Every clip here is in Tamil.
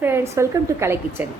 Friends welcome to Kalai kitchen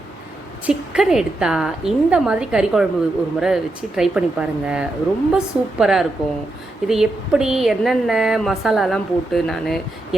chicken எடுத்தால் இந்த மாதிரி கறி குழம்பு ஒரு முறை வச்சு ட்ரை பண்ணி பாருங்கள் ரொம்ப சூப்பராக இருக்கும். இது எப்படி என்னென்ன மசாலாலாம் போட்டு நான்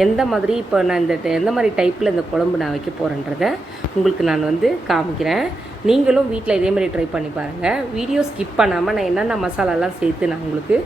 எந்த மாதிரி இப்போ நான் இந்த எந்த மாதிரி டைப்பில் இந்த குழம்பு நான் வைக்க போகிறேன்றதை உங்களுக்கு நான் வந்து காமிக்கிறேன். நீங்களும் வீட்டில் இதே மாதிரி ட்ரை பண்ணி பாருங்கள் வீடியோ ஸ்கிப் பண்ணாமல் நான் என்னென்ன மசாலாலாம் சேர்த்து நான் உங்களுக்கு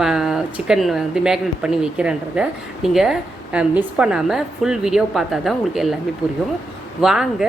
ப சிக்கன் வந்து மேக்னேட் பண்ணி வைக்கிறேன்றதை நீங்கள் மிஸ் பண்ணாமல் ஃபுல் வீடியோ பார்த்தா தான் உங்களுக்கு எல்லாமே புரியும். வாங்க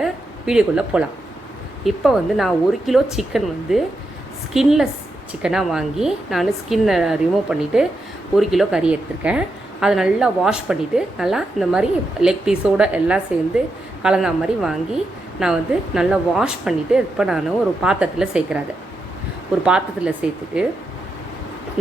வீடியோக்குள்ளே போகலாம் இப்போ வந்து நான் ஒரு கிலோ சிக்கன் வந்து ஸ்கின்லெஸ் சிக்கனாக வாங்கி நான் ஸ்கின்னை ரிமூவ் பண்ணிவிட்டு ஒரு கிலோ கறி எடுத்திருக்கேன். அதை நல்லா வாஷ் பண்ணிவிட்டு நல்லா இந்த மாதிரி லெக் பீஸோடு எல்லாம் சேர்ந்து கலந்த மாதிரி வாங்கி நான் வந்து நல்லா வாஷ் பண்ணிவிட்டு இப்போ நான் ஒரு பாத்திரத்தில் சேர்க்குறேன் அதை. ஒரு பாத்திரத்தில் சேர்த்துட்டு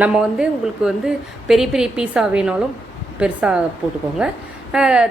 நம்ம வந்து உங்களுக்கு வந்து பெரிய பெரிய பீஸாக வேணாலும் பெருசாக போட்டுக்கோங்க.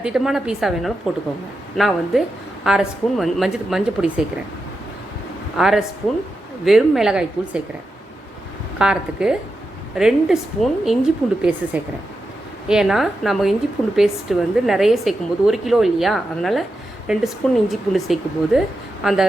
திட்டமான பீஸா வேணாலும் போட்டுக்கோங்க. நான் வந்து அரை ஸ்பூன் மஞ் மஞ்சள் மஞ்சள் பொடி சேர்க்குறேன். அரை ஸ்பூன் வெறும் மிளகாய் தூள் சேர்க்குறேன். காரத்துக்கு ரெண்டு ஸ்பூன் இஞ்சி பூண்டு பேஸ்ட்டு சேர்க்குறேன். ஏன்னா நம்ம இஞ்சி பூண்டு பேஸ்ட்டு வந்து நிறைய சேர்க்கும்போது ஒரு கிலோ இல்லையா? அதனால் ரெண்டு ஸ்பூன் இஞ்சி பூண்டு சேர்க்கும்போது அந்த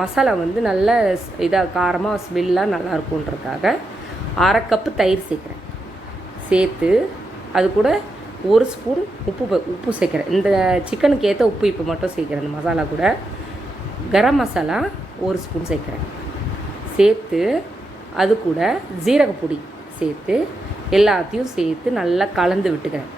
மசாலா வந்து நல்ல இதாக காரமாக ஸ்மெல்லாக நல்லாயிருக்குன்றதுக்காக அரை கப்பு தயிர் சேர்க்குறேன். சேர்த்து அது கூட ஒரு ஸ்பூன் உப்பு ப- உப்பு சேர்க்குறேன் இந்த சிக்கனுக்கு ஏற்ற உப்பு இப்போ மட்டும் சேர்க்குறேன் இந்த மசாலா கூட. கரம் மசாலா ஒரு ஸ்பூன் சேர்க்குறேன். சேர்த்து அது கூட ஜீரகப்பொடி சேர்த்து எல்லாத்தையும் சேர்த்து நல்லா கலந்து விட்டுக்கிறேன்.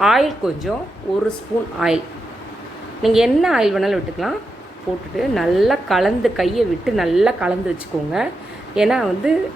ஆயில் கொஞ்சம் ஒரு ஸ்பூன் ஆயில். நீங்கள் என்ன ஆயில் வேணாலும் விட்டுக்கலாம். போட்டுட்டு நல்லா கலந்து கையை விட்டு நல்லா கலந்து வச்சுக்கோங்க. ஏன்னா வந்து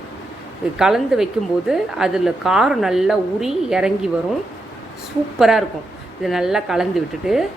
கலந்து வைக்கும்போது அதில் காரம் நல்லா உரி இறங்கி வரும். சூப்பராக இருக்கும். இதை நல்லா கலந்து விட்டுட்டு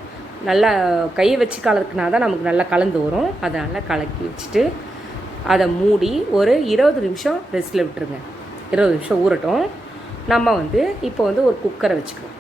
நல்லா கையை வச்சு கலக்குனா தான் நமக்கு நல்லா கலந்து வரும். அதை நல்லா கலக்கி வச்சுட்டு அதை மூடி ஒரு இருபது நிமிஷம் ரெஸ்ட்டில் விட்டுருங்க. இருபது நிமிஷம் ஊறட்டும். நம்ம வந்து இப்போ வந்து ஒரு குக்கரை வச்சுக்கோம்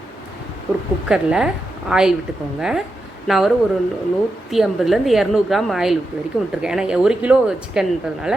ஒரு குக்கரில் ஆயில் விட்டுக்கோங்க. நான் ஒரு ஒரு நூ- நூற்றி ஐம்பதுலேருந்து இரநூறு கிராம் ஆயில் வரைக்கும் விட்டுருக்கேன். ஏன்னா ஒரு கிலோ சிக்கன்றதுனால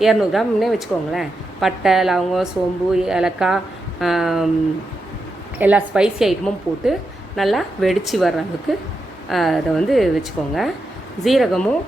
இரநூறு கிராம்னே வச்சுக்கோங்களேன். பட்டை லவங்கம் சோம்பு ஏலக்காய் எல்லா ஸ்பைசி ஐட்டமும் போட்டு நல்லா வெடித்து வர்ற அளவுக்கு அதை வந்து வச்சுக்கோங்க. ஜீரகமும்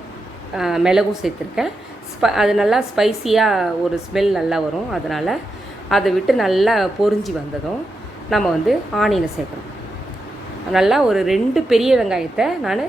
மிளகும் சேர்த்துருக்கேன். ஸ்ப அது நல்லா ஸ்பைசியாக ஒரு ஸ்மெல் நல்லா வரும். அதனால் அதை விட்டு நல்லா பொரிஞ்சு வந்ததும் நம்ம வந்து ஆனியனை சேர்க்குறோம் நல்லா ஒரு ரெண்டு பெரிய வெங்காயத்தை நான்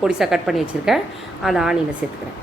பொடிசாக கட் பண்ணி வச்சுருக்கேன். அந்த ஆனியனை சேர்த்துக்கிறேன்.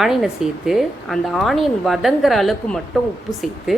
ஆனியனை சேர்த்து அந்த ஆனியன் வதங்குற அளவுக்கு மட்டும் உப்பு சேர்த்து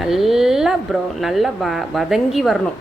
நல்லா ப்ரோ நல்லா வ வதங்கி வரணும்.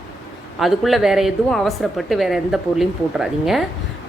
அதுக்குள்ளே வேறு எதுவும் அவசரப்பட்டு வேறு எந்த பொருளையும் போட்டுறாதீங்க.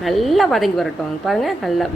நல்லா வதங்கி வரட்டும். பாருங்கள் நல்லா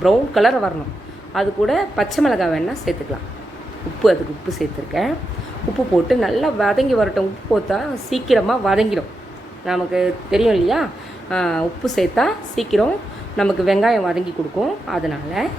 ப்ரௌன் கலர் வரணும். அது கூட பச்சை மிளகாய் வேணால் சேர்த்துக்கலாம். உப்பு அதுக்கு உப்பு சேர்த்துருக்கேன். உப்பு போட்டு நல்லா வதங்கி வரட்டும். உப்பு போத்தா சீக்கிரமாக வதங்கிடும். நமக்கு தெரியும் இல்லையா? உப்பு சேர்த்தா சீக்கிரம் நமக்கு வெங்காயம் வதங்கி கொடுக்கும். அதனால்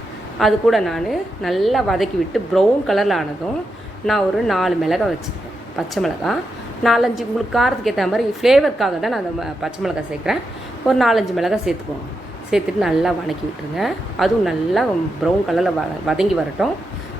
அது கூட நான் நல்லா வதக்கி விட்டு ப்ரௌன் கலரில் ஆனதும் நான் ஒரு நாலு மிளகாய் வச்சுருக்கேன் பச்சை மிளகாய் நாலஞ்சு உங்களுக்கு காரத்துக்கு ஏற்ற மாதிரி ஃப்ளேவருக்காக தான் நான் அந்த பச்சை மிளகாய் சேர்க்குறேன். ஒரு நாலஞ்சு மிளகாய் சேர்த்துக்கோங்க. சேர்த்துட்டு நல்லா வதக்கி விட்டுருங்க. அதுவும் நல்லா ப்ரௌன் கலரில் வ வதங்கி வரட்டும்.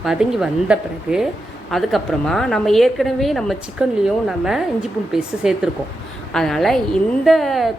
வதங்கி வந்த பிறகு அதுக்கப்புறமா நம்ம ஏற்கனவே நம்ம சிக்கன்லேயும் நம்ம இஞ்சி பூண்டு பேஸ்ட்டு சேர்த்துருக்கோம். அதனால் இந்த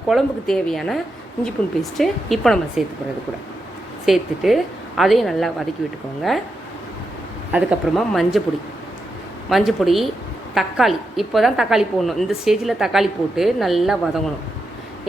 குழம்புக்கு தேவையான இஞ்சி பூண்டு பேஸ்ட்டு இப்போ நம்ம சேர்த்துக்கிறது கூட. சேர்த்துட்டு அதையும் நல்லா வதக்கி விட்டுக்கோங்க. அதுக்கப்புறமா மஞ்சள் பொடி மஞ்சப்பொடி தக்காளி. இப்போ தான் தக்காளி போடணும். இந்த ஸ்டேஜில் தக்காளி போட்டு நல்லா வதங்கணும்.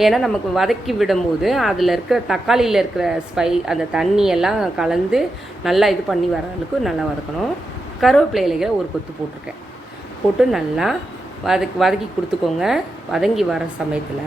ஏன்னா நமக்கு வதக்கி விடும்போது அதில் இருக்கிற தக்காளியில் இருக்கிற ஸ்பை அந்த தண்ணியெல்லாம் கலந்து நல்லா இது பண்ணி வர அளவுக்கு நல்லா வதக்கணும். கருவேப்பிலை இலைகளை ஒரு கொத்து போட்டிருக்கேன். போட்டு நல்லா வதக்கி வதக்கி கொடுத்துக்கோங்க. வதங்கி வர சமயத்தில்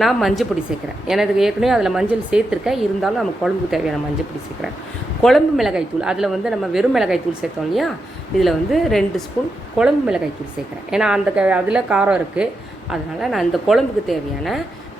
நான் மஞ்சள் பொடி சேர்க்குறேன். எனக்கு ஏற்கனவே அதில் மஞ்சள் சேர்த்துருக்கேன். இருந்தாலும் நம்ம குழம்புக்கு தேவையான மஞ்சள் பொடி சேர்க்குறேன். குழம்பு மிளகாய் தூள். அதில் வந்து நம்ம வெறும் மிளகாய் தூள் சேர்த்தோம் இல்லையா? இதில் வந்து ரெண்டு ஸ்பூன் குழம்பு மிளகாய் தூள் சேர்க்குறேன். ஏன்னா அந்த க அதில் காரம் இருக்குது அதனால் நான் இந்த குழம்புக்கு தேவையான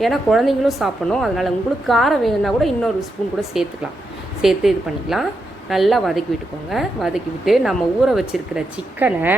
ஏன்னா குழந்தைங்களும் சாப்பிடணும். அதனால் உங்களுக்கு காரம் வேணும்னா கூட இன்னொரு ஸ்பூன் கூட சேர்த்துக்கலாம். சேர்த்து இது பண்ணிக்கலாம். நல்லா வதக்கி விட்டுக்கோங்க. வதக்கி விட்டு நம்ம ஊற வச்சுருக்கிற சிக்கனை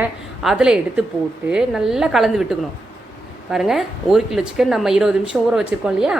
அதில் எடுத்து போட்டு நல்லா கலந்து விட்டுக்கணும். பாருங்கள் ஒரு கிலோ சிக்கன் நம்ம இருபது நிமிஷம் ஊற வச்சுருக்கோம் இல்லையா?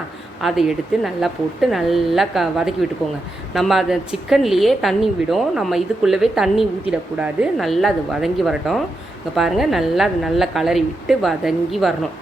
அதை எடுத்து நல்லா போட்டு நல்லா க வதக்கி விட்டுக்கோங்க. நம்ம அதை சிக்கன்லேயே தண்ணி விடும். நம்ம இதுக்குள்ளவே தண்ணி ஊற்றிடக்கூடாது நல்லா அது வதங்கி வரட்டும். இங்கே பாருங்கள் நல்லா அது நல்லா கலரி விட்டு வதங்கி வரணும்.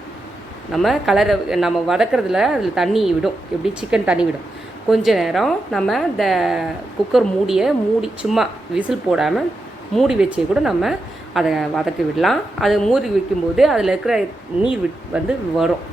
நம்ம கலரை நம்ம வதக்கிறதுல அதில் தண்ணி விடும். எப்படி? சிக்கன் தண்ணி விடும். கொஞ்ச நேரம் நம்ம இந்த குக்கர் மூடியை மூடி சும்மா விசில் போடாமல் மூடி வச்சே கூட நம்ம அதை வதக்கி விடலாம். அதை மூடி வைக்கும்போது அதில் இருக்கிற நீர் விட் வந்து வரும்.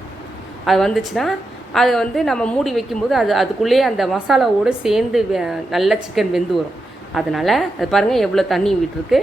அது வந்துச்சுன்னா அதை வந்து நம்ம மூடி வைக்கும்போது அது அதுக்குள்ளேயே அந்த மசாலாவோடு சேர்ந்து வெ- நல்லா சிக்கன் வெந்து வரும். அதனால் அது பாருங்கள் எவ்வளோ தண்ணி விட்டுருக்கு.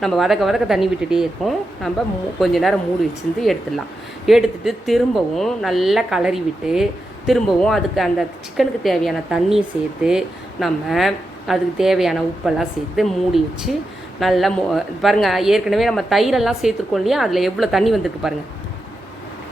நம்ம வதக்க வதக்க தண்ணி விட்டுட்டே இருக்கும் நம்ம மூ கொஞ்ச நேரம் மூடி வச்சுருந்து எடுத்துடலாம். எடுத்துட்டு திரும்பவும் நல்லா கலரி விட்டு திரும்பவும் அதுக்கு அந்த சிக்கனுக்கு தேவையான தண்ணியை சேர்த்து நம்ம அதுக்கு தேவையான உப்பெல்லாம் சேர்த்து மூடி வச்சு நல்லா மோ பாருங்கள் ஏற்கனவே நம்ம தயிரெல்லாம் சேர்த்துருக்கோம் இல்லையா? அதில் எவ்வளோ தண்ணி வந்திருக்கு பாருங்கள்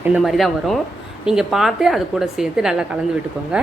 இந்த மாதிரி தான் வரும். நீங்கள் பார்த்து அது கூட சேர்த்து நல்லா கலந்து விட்டுக்கோங்க.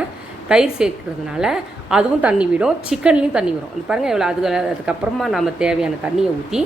தயிர் சேர்க்கறதுனால அதுவும் தண்ணி விடும் சிக்கன்லேயும் தண்ணி வரும். அது பாருங்கள் எவ்வளோ அது அதுக்கப்புறமா நம்ம தேவையான தண்ணியை ஊற்றி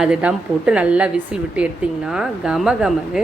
அது டம் போட்டு நல்லா விசில் விட்டு எடுத்திங்கன்னா கம கமன்னு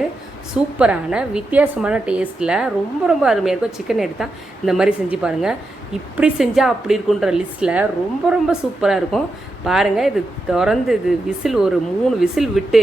சூப்பரான வித்தியாசமான டேஸ்ட்டில் ரொம்ப ரொம்ப அருமையாக இருக்கும். சிக்கன் எடுத்தால் இந்த மாதிரி செஞ்சு பாருங்கள் இப்படி செஞ்சால் அப்படி இருக்குன்ற லிஸ்ட்டில் ரொம்ப ரொம்ப சூப்பராக இருக்கும். பாருங்கள் இது திறந்து இது விசில் ஒரு மூணு விசில் விட்டு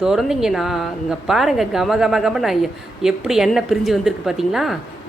திறந்தீங்கன்னா இங்கே பாருங்கள் கம கம கம நான் எ- எப்படி எண்ணெய் பிரிஞ்சு வந்திருக்கு பார்த்தீங்களா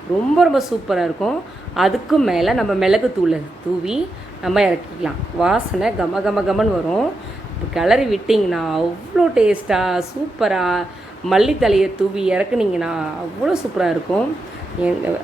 ரொம்ப ரொம்ப சூப்பராக இருக்கும். அதுக்கும் மேலே நம்ம மிளகு தூளை தூவி நம்ம இறக்கிக்கலாம். வாசனை கம கம கமன்னு வரும். இப்போ கிளறி விட்டிங்கன்னா அவ்வளோ டேஸ்ட்டாக சூப்பராக மல்லித்தலையை தூவி இறக்குனீங்கன்னா அவ்வளோ சூப்பராக இருக்கும்.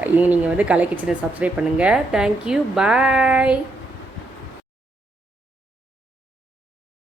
நீங்கள் வந்து கலை கிச்சனை சப்ஸ்கிரைப் பண்ணுங்கள் தேங்க்யூ பாய்